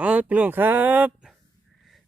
อ๋อพี่น้องครับ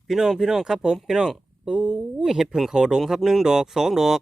พี่น้องพี่น้องครับผมพี่น้องโอ้ยเห็ดผึ่งเขาดงครับหนึ่งดอกสองดอก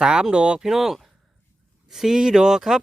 สามดอกพี่น้องสี่ดอกครับ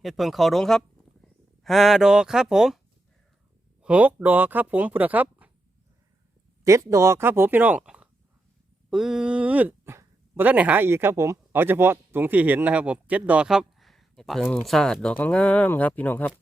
เห็ดผึ่งเขาดงครับห้าดอกครับผมหกดอกครับผมพุทธครับเจ็ดดอกครับผมพี่น้องปื๊ดบัทันไหนหาอีกครับผม เอาเฉพาะตรงที่เห็นนะครับผมเจ็ดดอกครับเห็ดผึ่งซาดดอกงามครับ พี่น้องครับ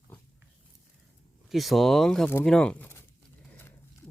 ที่สองครับผมพี่น้อง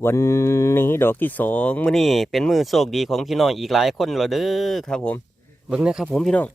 วันนี้ดอกที่สองมื้อนี้เป็นมือโชคดีของพี่น้องอีกหลายคนแล้วเด้อครับผมเบิ่งนะครับผมพี่น้อง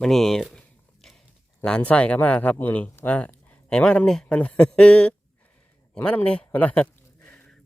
มื้อนี้หลานไส้ก็มาครับมื้อนี้ว่าให้มาทำเนี่ยมันให้มาทำเนี่ยมันว่า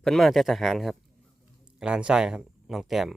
เพิ่นมาแต่ทหารครับหลานไส้นะครับน้องแต้ม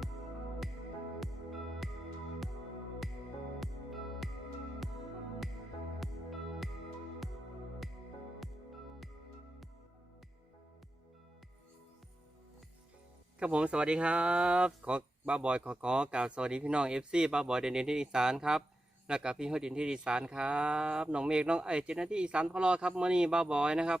ครับผมสวัสดีครับ ขอบ้าบอยขอขอกล่าวสวัสดีพี่น้องเอฟซีบ้าบอยเดินดินที่อีสานครับแล้วกับพี่ห้อยดินที่อีสานครับน้องเมฆน้องไอเจนที่อีสานพอรอครับมื่อนี้บ้าบอยนะครับ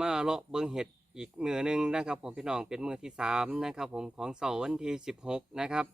มาเลาะเบิงเห็ดอีกมือหนึ่งนะครับ ผมพี่น้องเป็นมือที่สามนะครับ ผมของเสาร์วันที่สิบหกนะครับ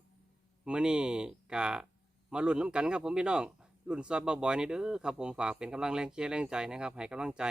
มื่อนี้กะมาลุ้นน้ำกันครับ ผมพี่น้องลุ้นซอยบ้าบอยนี่เด้อครับ ผมฝากเป็นกำลังแรงเชียร์แรงใจนะครับให้กำลังใจ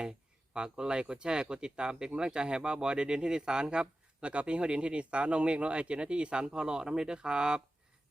ฝากกดไลค์กดแชร์กดติดตามเป็นกำลังใจให้บ้าบอยเดินดินที่อีสานครับ แล้วก็พี่เฮาดินที่อีสานน้องเมฆน้องไอเจนที่อีสานพอเลาะน้ำเด้อครับ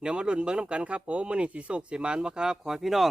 เดี๋ยวมาลุ้นเบิ้งน้ำกันครับผมมื้อนี้สิโศกสิมานบ่ครับ ขอให้พี่น้อง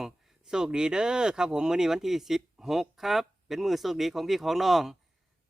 โชคดีเด้อครับผมมื้อนี้วันที่ 16 ครับ เป็นมือโชคดีของพี่ของน้อง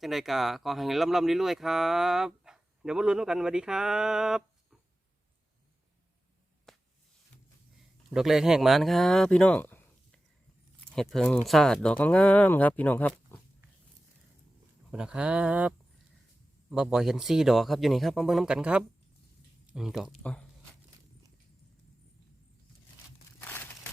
จังไดกะขอให้ร่ำร่ำรวยๆครับ เดี๋ยวมาลุ้นน้ำกันสวัสดีครับดอกเล็กแหกมานครับพี่น้องเห็ดเพิงซาดดอกงามๆครับ พี่น้องครับขอบคุณนะครับ บ่บ่อยเห็นสี่ดอกครับอยู่นี่ครับมาเบิ่งน้ำกันครับอืมดอก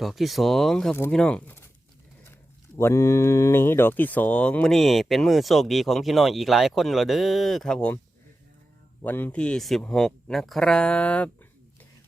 ดอกที่สองครับผมพี่น้อง วันนี้ดอกที่สองมื้อนี้เป็นมือโชคดีของพี่น้องอีกหลายคนแล้วเด้อครับผม วันที่สิบหกนะครับ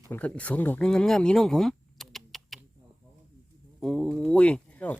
คนครับอีกสองดอกนึงงามๆพี่น้องผมอุ้ยพี่น้อง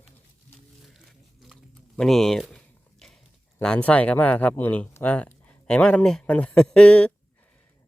มื้อนี้ หลานไส้ก็มาครับมือนี้ว่าให้มาทำเนี่ยมัน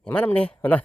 ให้มาทำเนี่ยมันว่า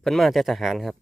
เพิ่นมาแต่ทหารครับ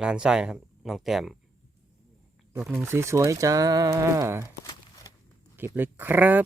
หลานไส้นะครับน้องแต้มดอกหนึ่งสวยๆจ้าเก็บเลยครับ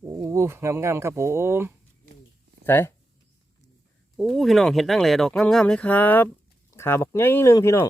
โอ้งามๆครับผมใส่โอ้พี่น้องเห็ดดังเลยดอกงามๆเลยครับขาบักใหญ่หนึงพี่น้อง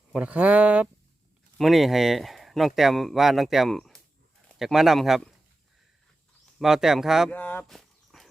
ขอบคุณครับมื่อนี้ให้ น้องแต้มว่าน้องแต้มจากมานำครับบ่าวแต้มครับ ครับ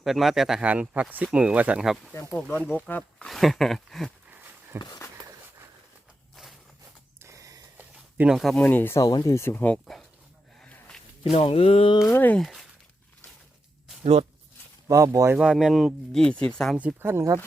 เปิดมาแต่ทหารพักสิบมือว่าสันครับแกมพวกดอนบกครับ พี่น้องครับมื่อนี้เสาร์วันที่สิบหกพี่น้องเอ้ยรถว่าบ่อยว่าแม่นยี่สิบสามสิบขั้นครับ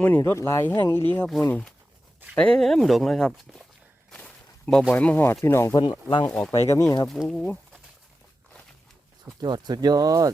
มื่อนี้รถหลายแห้งอีหลีครับมื่อนี้เต็มดงเลยครับ บ่บ่อยมาหอดพี่น้องเพิ่นลังออกไปก็มีครับอู้สุดยอดสุดยอด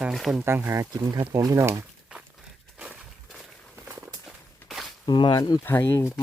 ต่างคนต่างหากินครับผมพี่น้องมันไผ่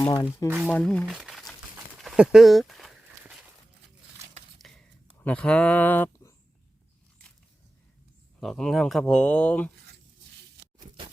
มันมันนะครับดอกงามๆครับผม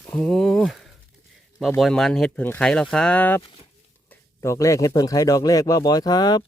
โอ้บ้าบอยมันเห็ดผึ่งไข่แล้วครับ ดอกแรกเห็ดผึ่งไข่ดอกแรกบ้าบอยครับ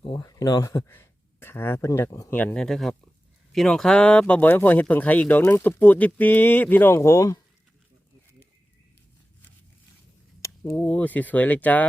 โอ้พี่น้องขาเพิ่นดักเหียนเลยนะครับ พี่น้องครับบ้าบอยพอเห็ดผึ่งไข่อีกดอกหนึงตุปูดดิปีพี่น้องผมอู้สีสวยเลยจ้า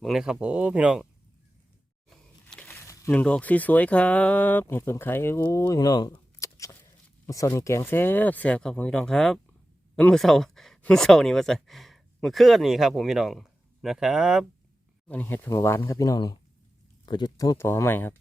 บางนี้ครับโอ้พี่น้องหนึ่งดอกสีสวยครับเห็ดเป็นไข่อู้พี่น้องมือเสานี่แกงแซ่บแซ่บครับผมพี่น้องครับแล้วมือเสามือเสานี่ว่าจะ มือเคลื่อนนี่ครับ ผมพี่น้องนะครับอันนี้เห็ดผึ่งหวานครับพี่น้องนี่เกิดจุดทั้งต่อใหม่ครับ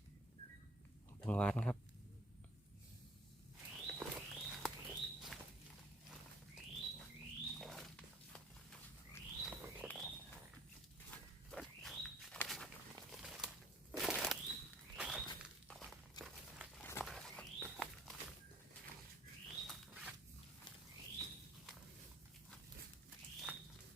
ผึ่งหวานครับ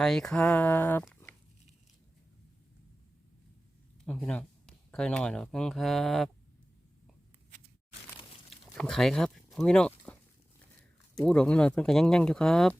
เห็ดไข่ครับน้องพี่น้องไข่น้อยดอกนึงครับเป็นไข่ครับพี่น้องอู้ดอกนิดหน่อยเพิ่นก็ยังยังอยู่ครับ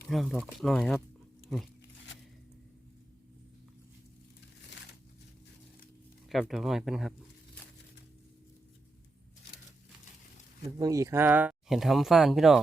พี่น้องดอกหน่อยครับนี่กับดอกหน่อยเป็นครับ เบิ่งอีกครับเห็นทำฟานพี่น้อง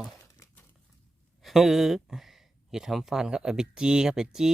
เห็นทำฟานครับเอาไปจีครับไปจี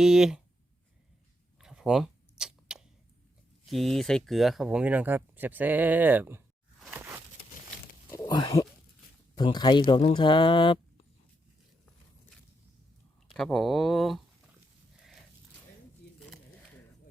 ครับผมจีใส่เกลือครับผมพี่น้องครับแซ่บๆโอ้ยเพิ่งไข่อีกดอกหนึงครับ ครับผม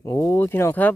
โอ้ยพี่น้องครับ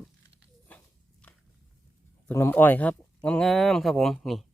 เพิ่งน้ำอ้อยครับงามๆครับผมนี่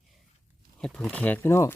ห็ดผึ่งแขกพี่น้อง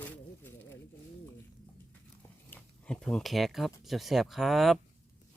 เห็ดผึ่งแขกครับแสบๆครับ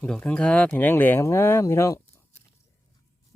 ดอกทั้งครับเห็นแดงเหลืองงามพี่น้อง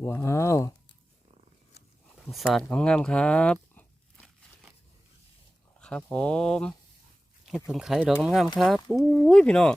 ว้าวผึ่งสาดงามครับ ครับผมเห็ดผึ่งไข่ดอกงามครับอุ้ยพี่น้อง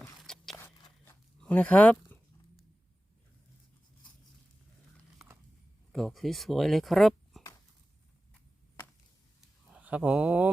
นะครับดอกสวยๆเลยครับ ครับผม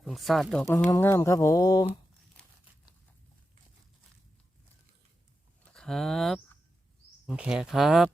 ผงสาดดอกงามๆครับผม ครับแขกครับ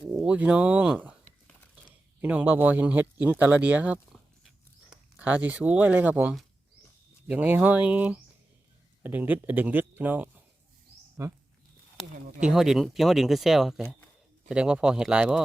โอ้ยพี่น้อง พี่น้องบ้าบอเห็นเห็ดอินตาลาเดียครับ ขาสีสวยเลยครับผมเดี๋ยังไงห้อยอดึงดึดอดึงดึดพี่น้องฮะพี่ห้อยดินพี่ห้อยดินคือแซวครับแกแสดงว่าพอเห็ดลายบ่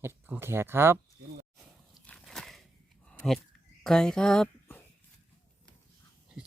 เห็ดแขกครับ ไก่ครับ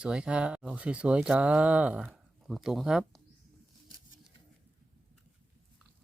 สวยๆครับดอกสวยๆจ้าตุ่มๆครับ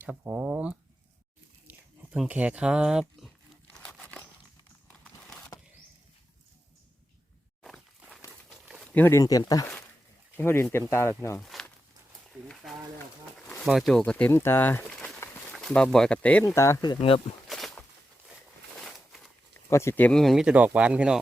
ครับผมเพิ่งแขกครับพี่เขาดินเต็มตาพี่เขาดินเต็มตาเลยพี่น้องถึงตาแล้วครับบ่าวโจก็เต็มตาบ่าวบอยก็เต็มตาคือกันเงือบ ก็สิเต็มมันมีแต่ดอกหวานพี่น้อง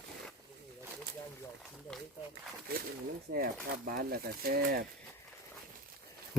เอ็ดอันนี้มันแซ่บครับบ้านแล้วก็แซ่บ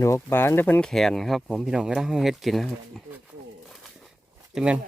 ดอกบานได้เพิ่นแขนครับ ผมพี่น้องไม่ได้ห้องเฮ็ดกินนะครับโอ้โหจะแม่น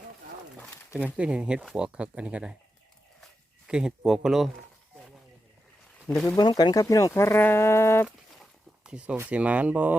จะแม่นคือเห็นเฮ็ดปวกครับอันนี้ก็ได้คือเห็ดปวกพะโลเดี๋ยวไปเบิ่งน้ำกันครับพี่น้องครับที่โซกสีมานบอ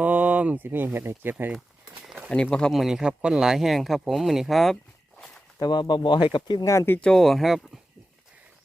มสิมีเห็ดให้เก็บให้ อันนี้บ่ครับมื้อนี้ครับคนหลายแห้งครับ ผมมื้อนี้ครับ แต่ว่าบ่บ่ให้กับทีมงานพี่โจครับ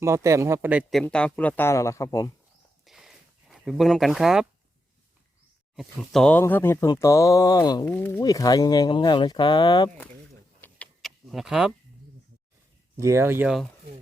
เบาแต้มครับก็ได้เต็มตาฟุลตาแล้วล่ะครับผมไปเบิ่งน้ำกันครับเห็ดผึ่งตองครับเห็ดผึ่งตองอุ้ยขายยังไงงามๆเลยครับนะครับเดี๋ยวเดี๋ยว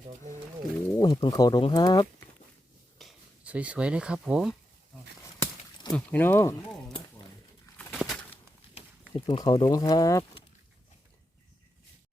อกนึงนี่โอ้เห็ดผึ่งเขาดงครับ สวยๆเลยครับผมพี่น้องเห็ดผึ่งเขาดงครับ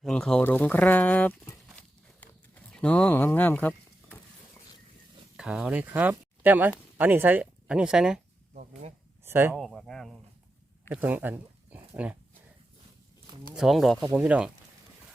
ผึ่งเขาดงครับพี่น้องงามๆครับ ขาวเลยครับแต้มอันอันนี้ใส่อันนี้ใส่เนี่ยดอกนี้ใส่เอาแบบงามนี่เห็ดผึ่งอันอันเนี้ยสองดอกครับผมพี่น้อง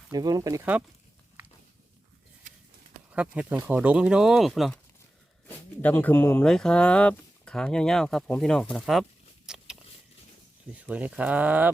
เดี๋ยวเพิ่งกันอีกครับ ครับเห็ดเพิ่งขอดงพี่น้องพี่น้องดำคือมืมเลยครับ ขาเงี้ยวๆครับ ผมพี่น้องพี่น้องครับ สวยๆเลยครับ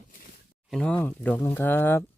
พี่น้องอีกดอกหนึ่งครับ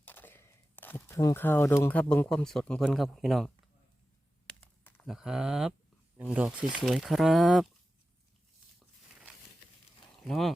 เพิ่งข้าวดงครับเบิ้งความสดของเพิ่นครับพี่น้องนะครับหนึ่งดอกสวยๆครับพี่น้อง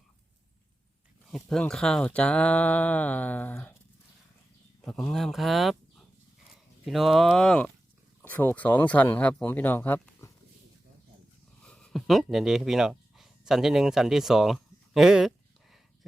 เห็ดเพิ่งข้าวจ้าดอกงามๆครับ พี่น้องโชคสองสันครับ ผมพี่น้องครับเดี๋ยวดีครับพี่น้องสันที่หนึ่งสันที่สองเออ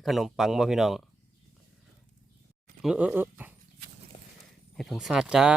ขนมปังบ่พี่น้องเออเออ เห็ดเพิ่งซาจ้า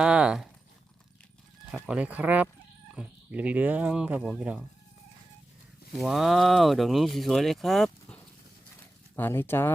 ครับเอาเลยครับเหลืองๆครับผมพี่น้องว้าวดอกนี้สวยๆเลยครับปาเลยจ้า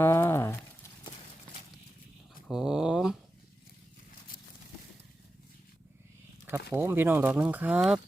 ครับผมครับผมพี่น้องดอกนึงครับ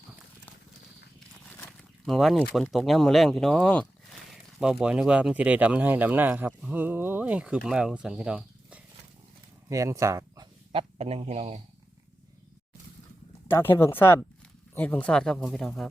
เมื่อวานนี้ฝนตกย่ำมือแรงพี่น้องเบาบ่อยนึกว่ามันจะได้ดำให้ดำหน้าครับเฮ้ยคืบมาสันพี่น้องเรียนสา กปัดปันหนึงพี่น้องเลยจากเห็ดเพิ่งซาดเห็ดเพิ่งซาดครับผมพี่น้องครับ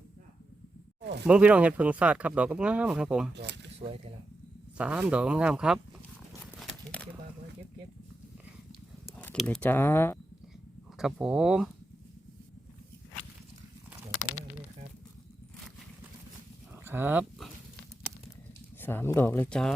เบิ่งพี่น้องเห็ดเพิ่งซาดครับดอกงามๆครับผมดอกสวยแต่ละสามดอกงามๆครับเก็บเก็บมาเก็บเก็บกินเลยจ้าครับผมดอกงามเลยครับครับสามดอกเลยจ้า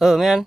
เออแม่น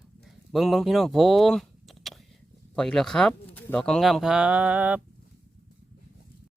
เบิ่งเบิ่งพี่น้องผมปล่ ออีกแล้วครับ ดอกงามๆครับ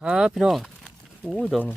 ครับพี่น้องอู้ยดอกนี่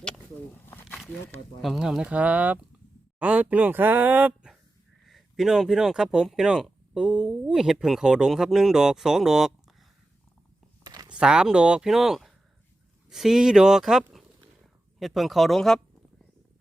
เก็บตัวเกี่ยวปล่อยๆงามๆเลยครับเอาพี่น้องครับ พี่น้องพี่น้องครับผมพี่น้องอู้ยเห็ดผึ่งเขาดงครับหนึ่งดอกสองดอกสามดอกพี่น้องสี่ดอกครับ เห็ดผึ่งเขาดงครับ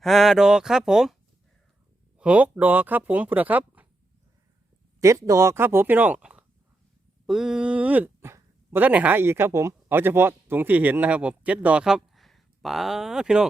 ห้าดอกครับผมหกดอกครับผมพุทธครับเจ็ดดอกครับผมพี่น้อง ปื๊ดบ่ทันไหนหาอีกครับ ผม เอาเฉพาะตรงที่เห็นนะครับผมเจ็ดดอกครับป้าพี่น้อง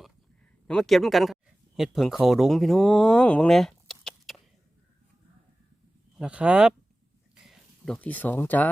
เดี๋ยวมาเก็บมันกันครับเห็ดผึ่งเขาดงพี่น้องมองเนี่ยนะครับ ดอกที่สองจ้า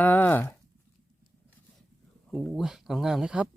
อุ้ยงามๆเลยครับ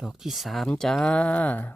ดอกที่สามจ้า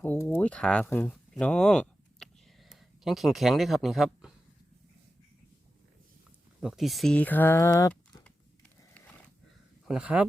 โอ้ยขาเพิ่นพี่น้องยังแข็งแข็งๆได้ครับนี่ครับ ดอกที่สี่ครับคุณนะครับ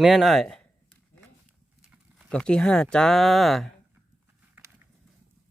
แม่นไอ้าดอกที่ห้าจ้า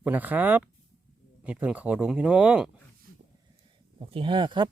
คุณนะครับนี่เพิ่งเขาดงพี่น้อง ดอกที่ห้าครับ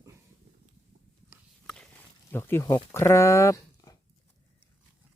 ดอกที่หกครับ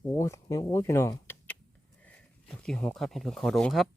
โอ้ยนี่โอ้พี่น้อง ดอกที่หกครับเห็นเพิ่งเขาดงครับ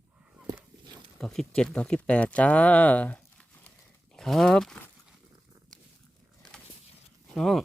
ดอกที่เจ็ดดอกที่แปดจ้า ครับ น้อง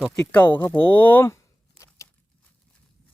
ดอกที่เก้าครับผม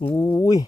อุ้ย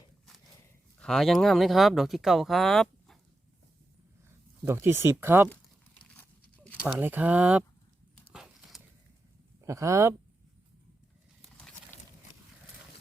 ขายังงามเลยครับ ดอกที่เก้าครับ ดอกที่สิบครับปาดเลยครับนะครับ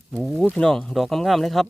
โอ้พี่น้อง ดอกงามๆเลยครับ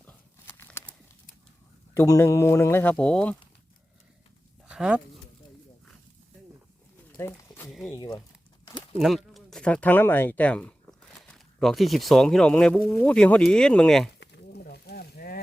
จุ่มหนึ่งหมูหนึ่งเลยครับผม ครับใช่นี่อีกว่าน้ำทางทางน้ำไอแต้มดอกที่สิบสองพี่น้องมึงไงบู๊พี่เขาดีนมึงไงโอ้มันดอกงามแท้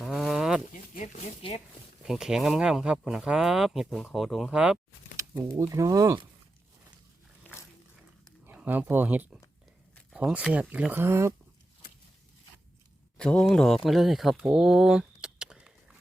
ปาดเก็บเก็บเก็บเก็บแข็งแข็งๆงามๆครับคุณนะครับเห็ดผึ่งเขาดงครับโอ้ยพี่น้องมาพอเห็ดของแสบอีกแล้วครับสองดอกมาเลยครับผม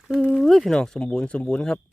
เอ้ยพี่น้องสมบูรณ์สมบูรณ์ครับดอ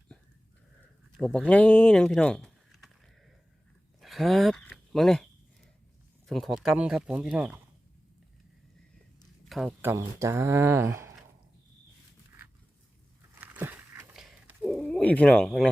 กบักใหญ่หนึ่งพี่น้อง ครับมึงเนี่ยเพิ่งขอกำครับผมพี่น้อง ข้าวกำจ้าอุ้ยพี่น้องมึงเพิ่งไง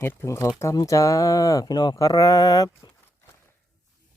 เห็ดผึ่งขากำจ้า พี่น้องครับ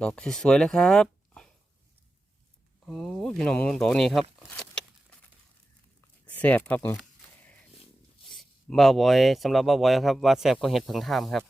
ดอกสวยๆเลยครับโอ้พี่น้องมึงดอกนี้ครับแซ่บครับผม บ้าบอยสำหรับบ้าบอยครับว่าแซ่บก็เห็ดผงท่ามครับ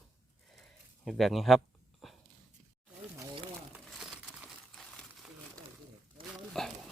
เห็ดแบบนี้ครับ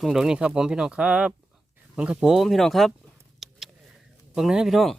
มึงดอกนี้ครับผมพี่น้องครับมึงครับผมพี่น้องครับเบิ่งนะพี่น้อง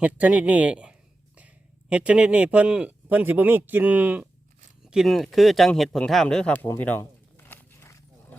เห็ดชนิดนี้เห็ดชนิดนี้เพิ่นเพิ่นสิบ่มีกินกินคือจังเห็ดผงท่ามเด้อครับ ผมพี่น้อง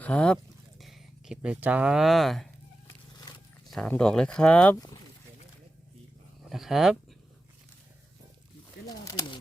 ครับ เก็บเลยจ้าสามดอกเลยครับ นะครับ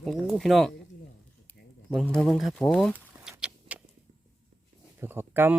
โอ้พี่น้องเบิ่งเบิ่งบังครับผมเพิ่งขอกำ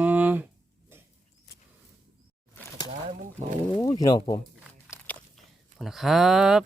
โอ้พี่น้องผมนะครับ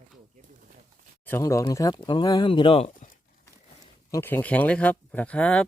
สองดอกนี่ครับงามๆพี่น้องยังแข็งแข็งๆเลยครับนะครับ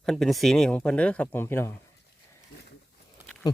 เพิ่นเป็นสีนี่ของเพิ่นเด้อครับ ผมพี่น้อง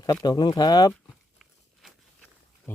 ครับดอกนึงครับ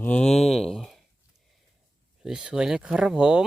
นี่ สวยๆเลยครับผม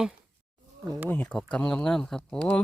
โอ้ยเห็ดขอบกำงามๆครับผม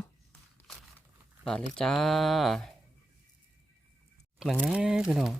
ปาเลยจ้ามันแน่พี่น้อง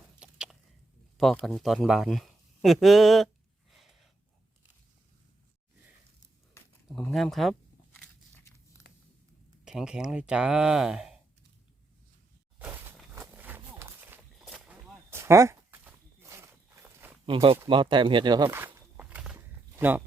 พอกันตอนบานงามๆครับ แข็งๆเลยจ้าฮะอืมบ่บ่แต้มเห็ดเดียวครับเนาะ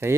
สิ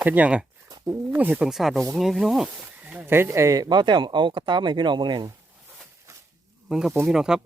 เห็ดยังอะอู้เห็ดพงสาดดอกบักไงพี่น้องใส่ไอ้บ่าวแต้มเอากระตาให้พี่น้องบิ่งแน่นี่มึงครับผมพี่น้องครับ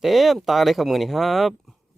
เต็มตาเลยครับมือนี่ครับ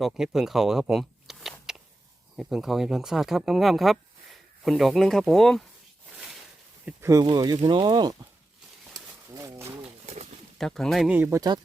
ดอกเห็ดเพิ่งเขาครับผมเห็ดเพิ่งเขาเห็ดพงสาดครับงามๆครับคนดอกนึงครับผมเห็ดเผือเวออยู่พี่น้องจักข้างในมีอยู่บ่จัก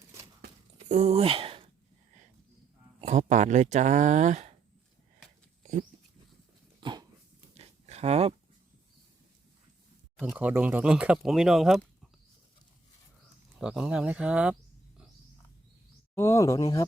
เอ้ยขอปาดเลยจ้าอึ๊บ ครับเพิ่งขอดงดอกนึงครับ ผมพี่น้องครับ ดอกงามๆเลยครับโอ้ดอกนี้ครับ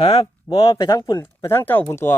ครับบอไปทั้งพุ่นไปทั้งเจ้าพุ่นตัว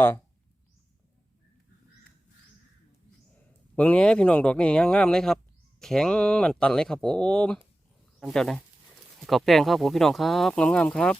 เบื้องนี้พี่น้องดอกนี้งามๆเลยครับ แข็งมันตันเลยครับผมทำเจ้าได้กรอบแป้งครับผมพี่น้องครับงามๆครับ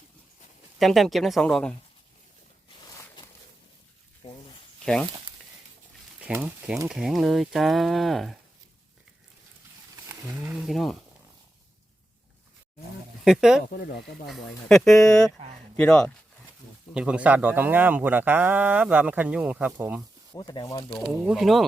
แต้มๆเก็บได้สองดอกนะแข็ง แข็งแข็งแข็งเลยจ้าอืมพี่น้องดอกคนละดอกก็บาบอยครับพี่น้องเห็นผงสาดดอกงามๆพุ่นนะครับรามมันคันยุ่งครับ ผมโอ้แสดงว่าดงโอ้พี่น้อง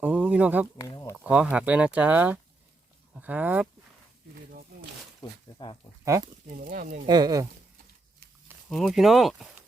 โอ้พี่น้องครับมีทั้งหมดขอหักเลยนะจ๊ะนะครับมีดอกนึงฝุ่นเสื้อผ้าฝุ่นฮะมีมันงามหนึงเออเออโอ้ยพี่น้องสาดครับ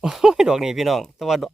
โอ้ยดอกนี้พี่น้อง แต่ว่าดอก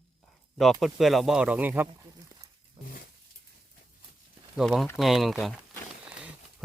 ดอกเพื่อนๆเราบ่เอาดอกนี้ครับ ดอกบางไงหนึ่งตัว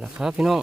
นะครับพี่น้อง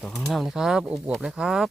ดอกงามเลยครับอวบๆเลยครับ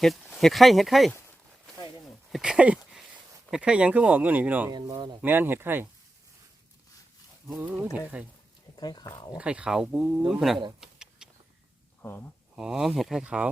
เห็ดเห็ดไข่เห็ดไข่ใช่ได้ไหมเห็ดไข่เห็ดไข่ยังขึ้นมาออกอยู่นี่พี่น้องเมียนบ่ล่ะแม่นเห็ดไข่มือเห็ดไข่ ไข่ขาวเห็ดไข่ขาวบู๊พุ่นน่ะหอมหอมเห็ดไข่ขาว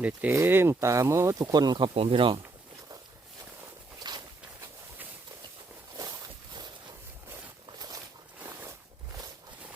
เด็ดเต็มตาเมื่อทุกคนครับผมพี่น้อง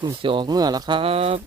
นี่สิออกเมื่อแล้วครับ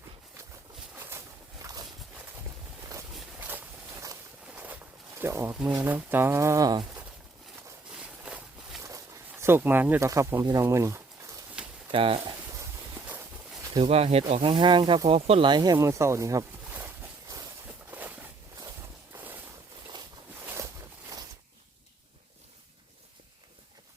จะออก เมื่อแล้วจ้าสุกมันอยู่แล้วครับ ผมพี่น้องมือนี่จะถือว่าเห็ดออกห้างๆครับเพราะคนหลายแห้งมือเศร้านี่ครับ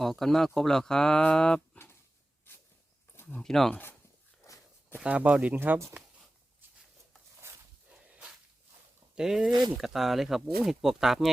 ออกกันมากครบแล้วครับ พี่น้อง ตาเบาดินครับ เต็มกระตาเลยครับอู้เห็ดปวกตาบไง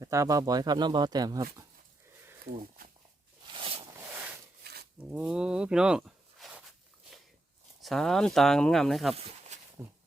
กระตาเบาบ่อยครับน้องเบาแต้มครับโอ้พี่น้องสามตางามๆเลยครับ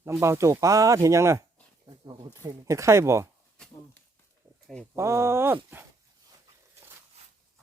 น้ำเบาโจป้าดเห็นยังนะเห็ดไข่บ่ไข่ป๊อด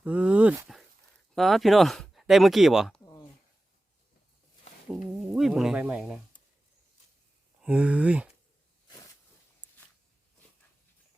ปืดป๊าดพี่น้อง ได้เมื่อกี้บ่อุ้ยอุ้ยพวกนี้ใบใหม่นะเฮ้ย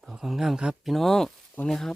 ดอกงามๆครับ พี่น้องพวกนี้ครับ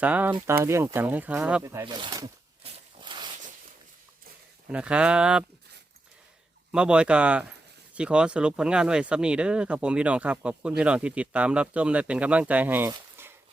สามตาเลี้ยงจันเลยครับไปถ่ายแบบนะครับ มาบอยกะชีขอสรุปผลงานไว้สับนี้เด้อครับผมพี่น้องครับ ขอบคุณพี่น้องที่ติดตามรับชมได้เป็นกำลังใจให้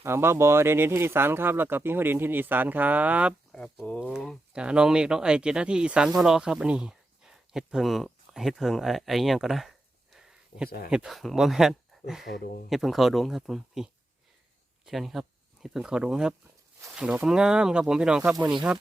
อ่าบ้าบอยเดนินที่อีสานครับ แล้วก็พี่หัวดินที่อีสานครับครับผมกะน้องเมฆน้องไอเจ็ดหน้าที่อีสานพอรอครับอันนี้เฮ็ดเพิงเฮ็ดเพิงไอไอหยังก็นะเฮ็ดเฮ็ดเพิงบ่แม่นเขาดงเฮ็ดเพิงเขาดงครับผมพี่เชิญนี่ครับเฮ็ดเพิงเขาดงครับดอกงามๆครับผมพี่น้องครับมื้อนี้ครับ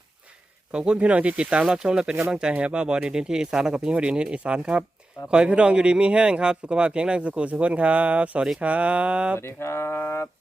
ขอบคุณพี่น้องที่ติดตามรับชมและเป็นกำลังใจให้บ้าบอยเดนินที่อีสานแล้วก็พี่หัวดินที่อีสานครับขอให้พี่น้องอยู่ดีมีแห้งครับ สุขภาพแข็งแรงสุขุสุขคนครับ สวัสดีครัสบวัสดีครับ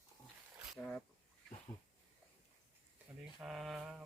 ครับ สวัสดีครับ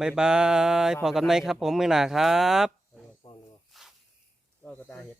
บ๊ายบายพอกันไหมครับ ผมมือหนาครับ ก็กระตายเห็ดป่ะ